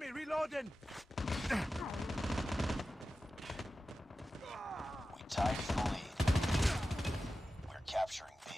me, reloading! We tied the lead. We're capturing B.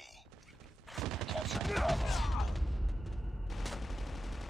We're capturing Bravo.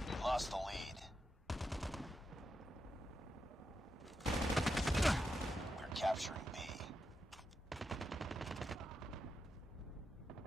We lost the lead. We're capturing B.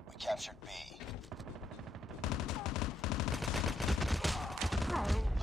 We captured B.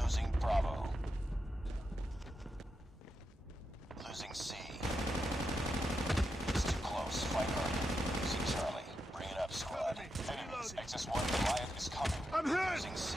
Losing Bravo. Losing C. It's too close. Fight harder. Losing Charlie. Bring it up, squad. Enemies. XS-1 Goliath is coming. I'm hurt! Losing C.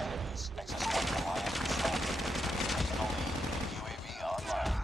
Enemies. XS-1 Goliath controlled. Taking the lead. UAV online.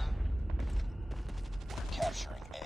We're capturing A.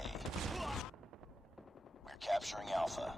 We're capturing Alpha.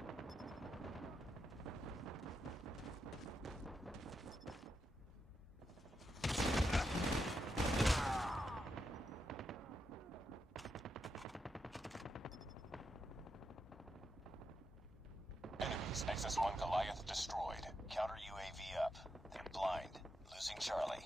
Enemies. XS-1 Goliath destroyed. Counter UAV up. They're blind. Losing Charlie.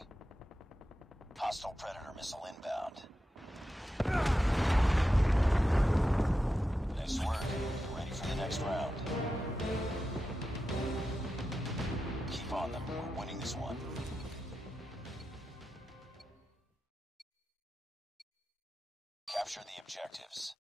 Hostile Predator missile inbound. Nice work. Get ready for the next round. Keep on them. We're winning this one. Capture the objectives.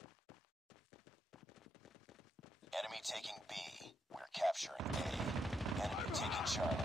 Enemy taking B. We're capturing A. Enemy taking Charlie.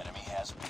Enemy has B.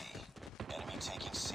Enemy taking C.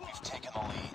We've taken the lead.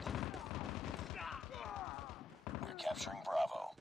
We're capturing Bravo.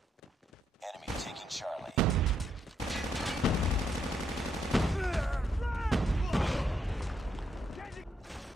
Enemy taking Charlie.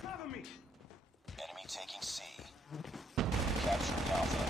Cover me! Enemy taking C. Capturing Alpha.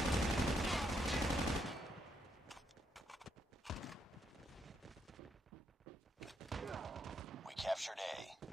We captured A.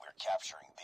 We're capturing B.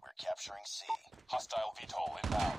We're capturing C. Hostile VTOL inbound.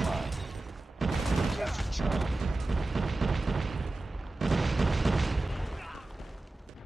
Online. Captured Charlie.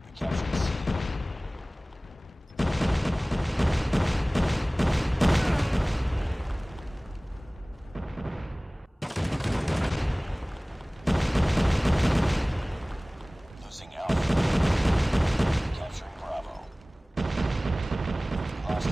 We captured C. Losing Alpha. Capturing Bravo. Lost A.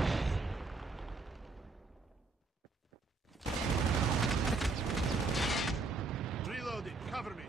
Reloading, cover me!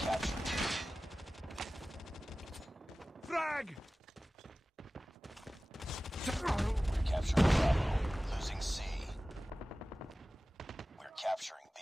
Captured. Frag! We're capturing Bravo. Losing C. We're capturing B.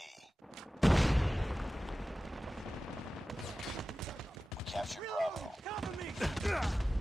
We captured Bravo. Cover me!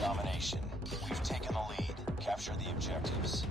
Domination. We've taken the lead. Capture the objectives.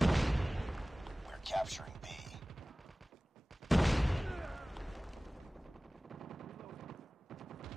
We're capturing B.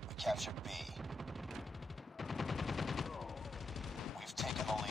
We captured B. We've taken the lead.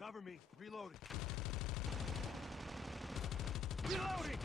Cover me. Reloading. Reloading!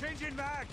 Changing mag!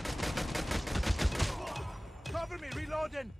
Cover me. Reloading!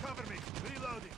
Cover me. Reloading.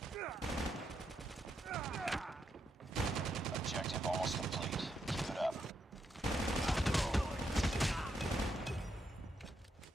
Objective almost complete. Keep it up.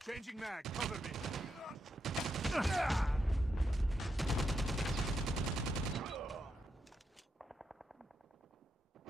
Changing mag. Cover me.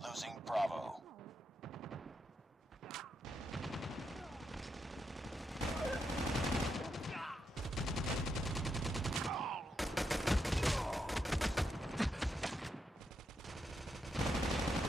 Losing Bravo.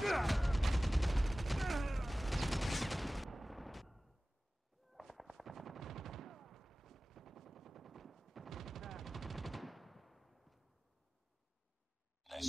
Ah!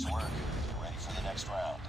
Nice work. Get ready for the next round.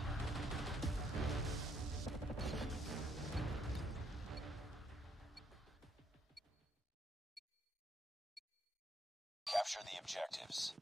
Capture the objectives.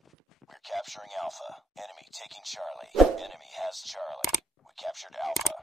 We're capturing Alpha. Enemy taking Charlie. Enemy has Charlie. We captured Alpha.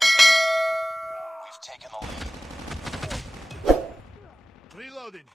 We've taken the lead. Reloading.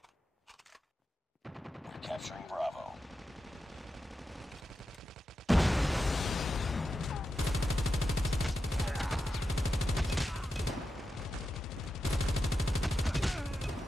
We're capturing Bravo.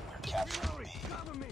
We're capturing B. Cover me.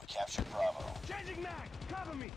We captured Bravo. Changing mag. Cover me.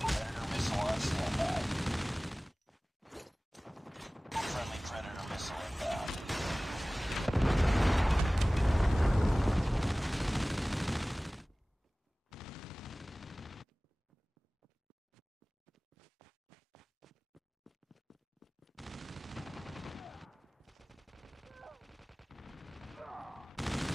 Predator missile on standby. Friendly Predator missile inbound.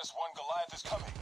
XS-1 Goliath is coming.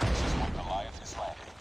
XS-1 Goliath is landing.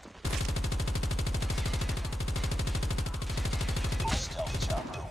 Stealth chopper